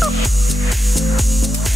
Oh.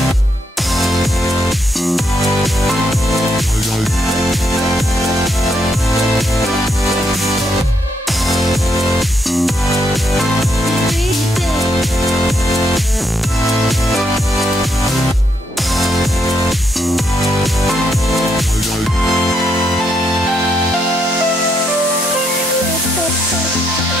Música